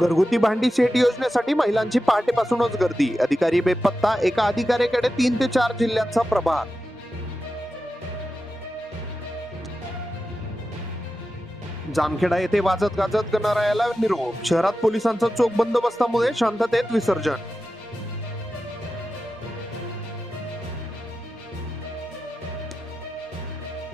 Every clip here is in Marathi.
घरगुती भांडी सेट योजनेसाठी महिलांची पहाटेपासूनच गर्दी. अधिकारी बेपत्ता एका अधिकाऱ्याकडे तीन ते चार जिल्ह्यांचा प्रभार. जामखेडा येथे वाजत गाजत गणरायाला निरोप शहरात पोलिसांचा चोख बंदोबस्तामुळे शांततेत विसर्जन.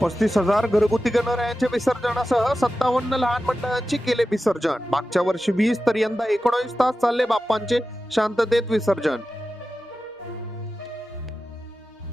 पस्तीस हजार घरगुती गणरायांच्या विसर्जनासह सत्तावन्न लहान मंडळांची केले विसर्जन. मागच्या वर्षी वीस तर यंदा एकोणीस तास चालले बाप्पांचे शांततेत विसर्जन.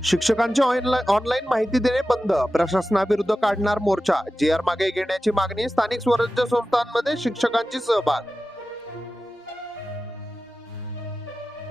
शिक्षकांची ऑनलाईन माहिती देणे बंद. प्रशासनाविरुद्ध काढणार मोर्चा. जे आर मागे घेण्याची मागणी स्थानिक स्वराज्य संस्थांमध्ये शिक्षकांची सहभाग.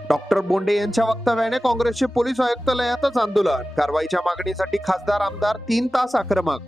डॉक्टर बोंडे यांच्या वक्तव्याने काँग्रेसचे पोलीस आयुक्तालयातच आंदोलन. कारवाईच्या मागणीसाठी खासदार आमदार तीन तास आक्रमक.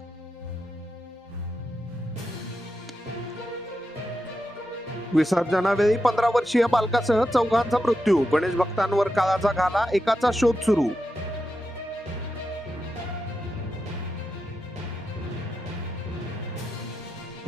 विसर्जनावेळी पंधरा वर्षीय बालकासह चौघांचा मृत्यू. गणेश भक्तांवर काळाचा घाला एकाचा शोध सुरू.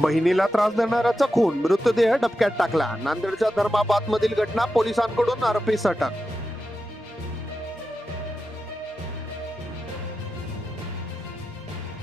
बहिणीला त्रास देणाऱ्याचा खून मृतदेह डबक्यात टाकला. नांदेडच्या धर्माबाद मधील घटना पोलिसांकडून आरोपी अटक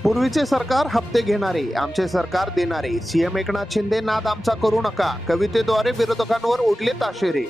पूर्वीचे सरकार हप्ते घेणारे आमचे सरकार देणारे. सीएम एकनाथ शिंदे नाद आमचा करू नका. कवितेद्वारे विरोधकांवर ओढले ताशेरे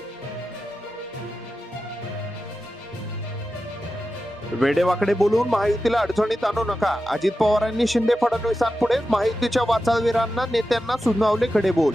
वेडेवाकडे बोलून महायुतीला अडचणीत आणू नका. अजित पवारांनी शिंदे फडणवीसांपुढे महायुतीच्या वाचाळवीरांना नेत्यांना सुनावले खडे बोल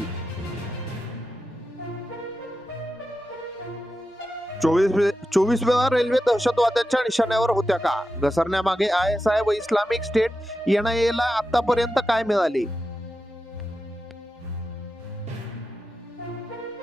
चोवीस चोवीस वेळा रेल्वे दहशतवाद्यांच्या निशाण्यावर होत्या का? घसरण्यामागे आय एस आय व इस्लामिक स्टेट एनआयए ला आतापर्यंत काय मिळाले?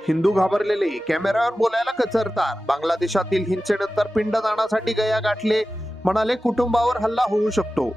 हिंदू घाबरलेले कॅमेऱ्यावर बोलायला कचरतात. बांगलादेशातील हिंसेनंतर पिंडदानासाठी गया गाठले म्हणाले कुटुंबावर हल्ला होऊ शकतो.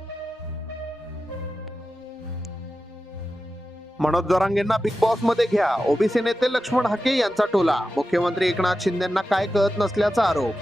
मनोज जरांगेंना बिग बॉसमध्ये घ्या. ओबीसी नेते लक्ष्मण हाके यांचा टोला. मुख्यमंत्री एकनाथ शिंदेना काय कळत नसल्याचा आरोप.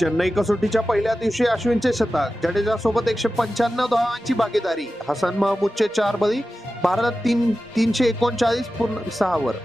चेन्नई कसोटीच्या पहिल्या दिवशी अश्विनचे शतक जडेजा सोबत एकशे पंच्याण्णव धावांची भागीदारी हसन महमूदचे चार बळी भारत तीन तीनशे एकोणचाळीस पूर्ण सहावर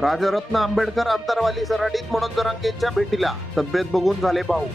राजरत्न आंबेडकर आंतरवाली सराटीत मनोज जरांगेंच्या भेटीला तब्येत बघून झाले भाऊ.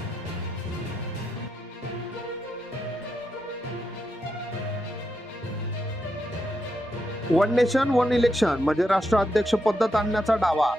वन नेशन वन इलेक्शन म्हणजे राष्ट्र अध्यक्ष पद्धत आणण्याचा डावा.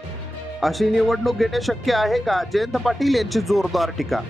अशी निवडणूक घेणे शक्य आहे का? जयंत पाटील यांची जोरदार टीका.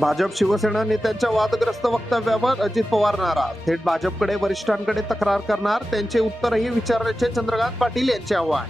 भाजप शिवसेना नेत्यांच्या वादग्रस्त वक्तव्यावर अजित पवार नाराज थेट भाजपकडे वरिष्ठांकडे तक्रार करणार त्यांचे उत्तरही विचारण्याचे चंद्रकांत पाटील यांचे आव्हान.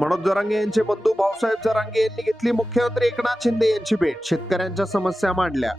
मनोज जरांगे यांचे बंधू भाऊसाहेब जरांगे यांनी घेतली मुख्यमंत्री एकनाथ शिंदे यांची भेट. शेतकऱ्यांच्या समस्या मांडल्या.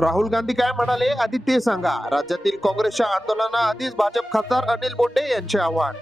राहुल गांधी काय म्हणाले? आधी ते सांगा. राज्यातील काँग्रेसच्या आंदोलना आधीच भाजप खासदार अनिल बोंडे यांचे आव्हान.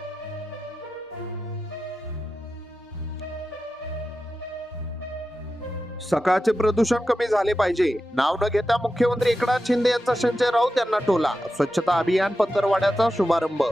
सकाळचे प्रदूषण कमी झाले पाहिजे. नाव न घेता मुख्यमंत्री एकनाथ शिंदे यांचा संजय राऊत यांना टोला. स्वच्छता अभियान पंधरवाड्याचा शुभारंभ.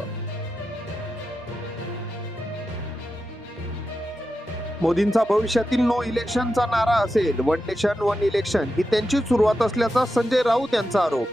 मोदींचा भविष्यातील नो इलेक्शनचा नारा असेल. वन नेशन वन इलेक्शन ही त्यांची सुरुवात असल्याचा संजय राऊत यांचा आरोप.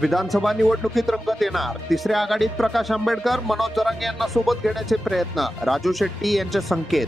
विधानसभा निवडणुकीत रंगत येणार. तिसऱ्या आघाडीत प्रकाश आंबेडकर मनोज जरांगे यांना सोबत घेण्याचे प्रयत्न. राजू शेट्टी यांचे संकेत.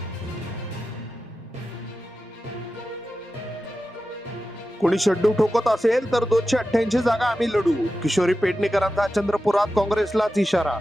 कोणी शड्डू ठोकत असेल तर दोनशे अठ्ठ्याऐंशी जागा आम्ही लढू. किशोरी पेडणेकरांचा चंद्रपुरात काँग्रेसलाच इशारा.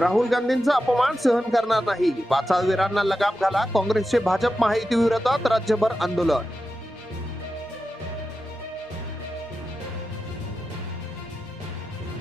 राहुल गांधींचा अपमान सहन करणार नाही. वाचाळवीरांना लगाम घाला काँग्रेसचे भाजप महायुती विरोधात राज्यभर आंदोलन.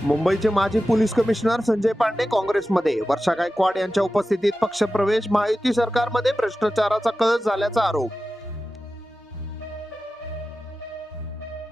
मुंबईचे माजी पोलीस कमिशनर संजय पांडे काँग्रेसमध्ये. वर्षा गायकवाड यांच्या उपस्थितीत पक्षप्रवेश महायुती सरकारमध्ये भ्रष्टाचाराचा कळस झाल्याचा आरोप.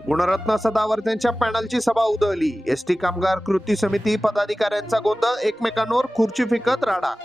गुणरत्न सदावर्त्यांच्या पॅनलची सभा उधळली. एसटी कामगार कृती समिती पदाधिकाऱ्यांचा गोंधळ एकमेकांवर खुर्ची फिकत राडा.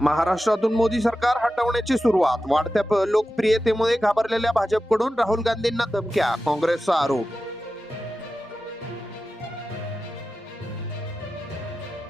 महाराष्ट्रातून मोदी सरकार हटवण्याची सुरुवात. वाढत्या लोकप्रियतेमुळे घाबरलेल्या भाजपकडून राहुल गांधींना धमक्या काँग्रेसचा आरोप.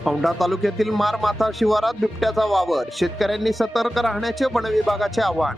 औंढा तालुक्यातील मार माथा शिवारात बिबट्याचा वावर. शेतकऱ्यांनी सतर्क राहण्याचे वन विभागाचे आवाहन.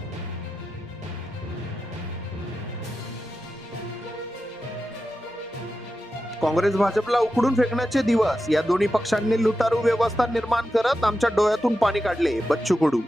काँग्रेस भाजपला उकडून फेकण्याचे दिवस. या दोन्ही पक्षांनी लुटारू व्यवस्था निर्माण करत आमच्या डोळ्यातून पाणी काढले. बच्चू कडू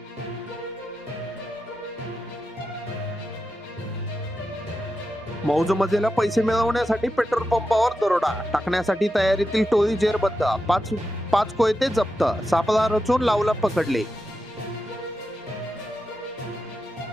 मौजमजेला पैसे मिळवण्यासाठी पेट्रोल पंपावर दरोडा. टाकण्यासाठी तयारीतील टोळी जेरबद्ध पाच पाच कोयते जप्त. सापळा रचून लावला पकडले.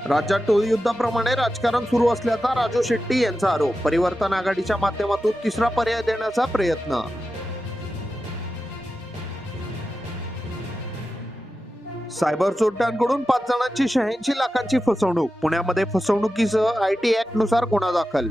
राज्यात टोळी युद्धाप्रमाणे राजकारण सुरू असल्याचा राजू शेट्टी यांचा आरोप. परिवर्तन आघाडीच्या माध्यमातून तिसरा पर्याय देण्याचा प्रयत्न. सायबर चोरट्यांकडून पाच जणांची शहाऐंशी लाखांची फसवणूक. पुण्यामध्ये फसवणुकीसह आय टी ऍक्टनुसार गुन्हा दाखल.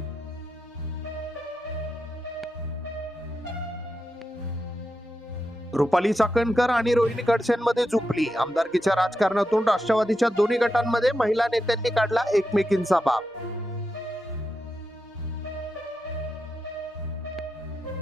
रुपाली चाकणकर आणि रोहिणी खडसेंमध्ये झुपली आमदारकीच्या राजकारणातून राष्ट्रवादीच्या दोन्ही गटांमध्ये महिला नेत्यांनी काढला एकमेकींचा बाप.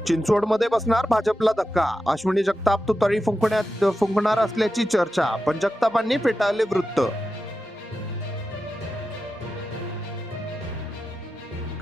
चिंचवडमध्ये बसणार भाजपला धक्का. अश्विनी जगताप तुतारी फुंकण्यात फुंकणार असल्याची चर्चा. पण जगतापांनी फेटाळले वृत्त.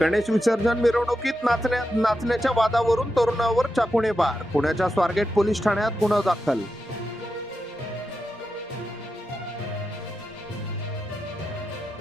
गणेश विसर्जन मिरवणुकीत नाचण्या नाचण्याच्या वादावरून तरुणावर चाकुणे बार पुण्याच्या स्वारगेट पोलीस ठाण्यात गुन्हा दाखल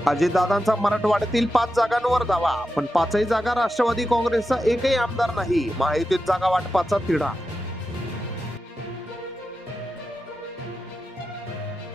अजितदादांचा मराठवाड्यातील पाच जागांवर दावा पण पाचही जागा राष्ट्रवादी काँग्रेसचा एकही आमदार नाही. महायुतीत जागा वाटपाचा तिढा.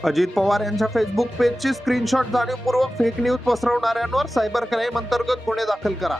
अजित पवार यांच्या फेसबुक पेजची स्क्रीनशॉट जाणीवपूर्वक फेक न्यूज पसरवणाऱ्यांवर सायबर क्राईम अंतर्गत गुन्हे दाखल करा.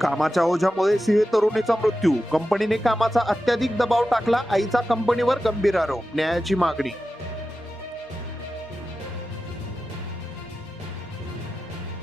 कामाच्या ओझ्यामुळे सिंह तरुणीचा मृत्यू. कंपनीने कामाचा अत्याधिक दबाव टाकला. आईचा कंपनीवर गंभीर आरोप. न्यायाची मागणी.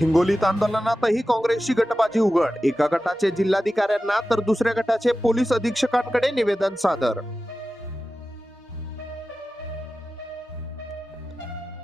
हिंगोलीत आंदोलनातही काँग्रेसची गटबाजी उघड. एका गटाचे जिल्हाधिकाऱ्यांना तर दुसऱ्या गटाचे पोलीस अधीक्षकांकडे निवेदन सादर.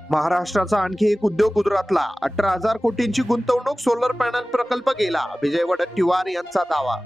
महाराष्ट्राचा आणखी एक उद्योग गुजरातला. अठरा हजार कोटींची गुंतवणूक सोलर पॅनल प्रकल्प गेला. विजय वडट्टीवार यांचा दावा.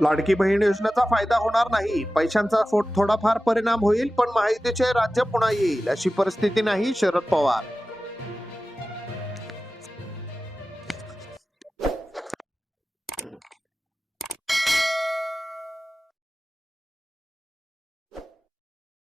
लाडकी बहीण योजनेचा फायदा होणार नाही. पैशांचा थोडाफार परिणाम होईल पण माहितीचे राज्य पुन्हा येईल. अशी परिस्थिती नाही शरद पवार.